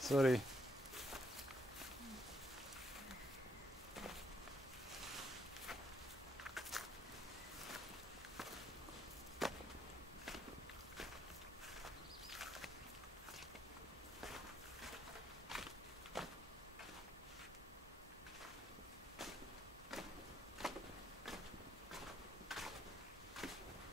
Sorry.